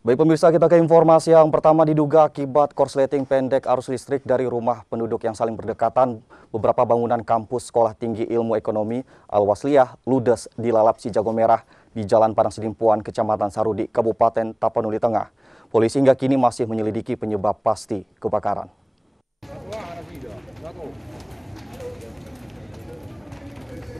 Baik pemirsa, kita ke informasi yang pertama diduga akibat korsleting pendek arus listrik dari rumah penduduk yang saling berdekatan, beberapa bangunan kampus Sekolah Tinggi Ilmu Ekonomi Al-Wasliyah ludes di Lalap Jago Merah di Jalan Padang Sedimpuan, Kecamatan Sarudi, Kabupaten Tapanuli Tengah. Polisi hingga kini masih menyelidiki penyebab pasti kebakaran.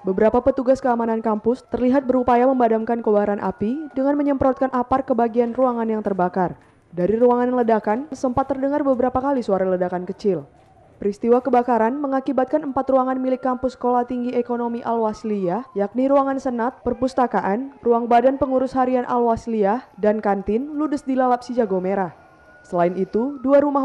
Beberapa petugas keamanan kampus terlihat berupaya memadamkan kobaran api dengan menyemprotkan apar ke bagian ruangan yang terbakar. Dari ruangan ledakan, sempat terdengar beberapa kali suara ledakan kecil. Peristiwa kebakaran mengakibatkan empat ruangan milik kampus Sekolah Tinggi Ekonomi Al-Wasliyah, yakni ruangan senat, perpustakaan, ruang badan pengurus harian Al-Wasliyah, dan kantin ludes dilalap si jago merah. Selain itu, dua rumah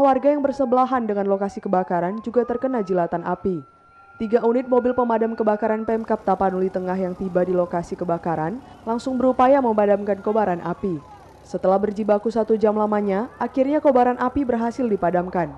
warga yang bersebelahan dengan lokasi kebakaran juga terkena jilatan api. Tiga unit mobil pemadam kebakaran Pemkap Tapanuli Tengah yang tiba di lokasi kebakaran langsung berupaya memadamkan kobaran api. Setelah berjibaku satu jam lamanya, akhirnya kobaran api berhasil dipadamkan.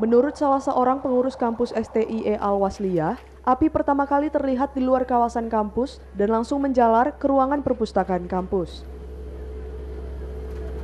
Menurut salah seorang pengurus kampus STIE Al-Wasliyah, api pertama kali terlihat di luar kawasan kampus dan langsung menjalar ke ruangan perpustakaan kampus.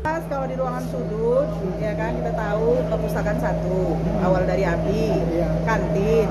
Kalau di ruangan sudut, ya kan kita tahu perpustakaan satu, awal dari api, kantin,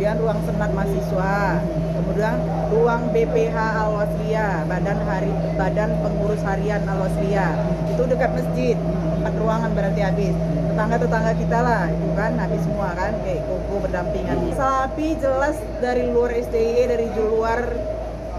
kemudian ruang senat mahasiswa, kemudian ruang BPH Al Waslia, Badan Hari Badan Pengurus Harian Al Waslia. Itu dekat masjid, empat ruangan berarti habis. Tetangga-tetangga kita lah, itu kan habis semua kan, kayak koko berdampingan. Sapi jelas dari luar STI, dari luar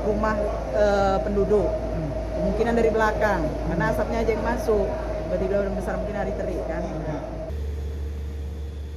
rumah e, penduduk. Kemungkinan dari belakang, karena asapnya aja yang masuk. Tiba-tiba besar mungkin hari terik kan.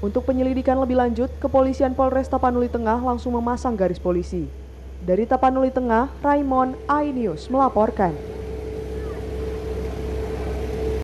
Untuk penyelidikan lebih lanjut, Kepolisian Polres Tapanuli Tengah langsung memasang garis polisi. Dari Tapanuli Tengah, Raymond Ainius melaporkan.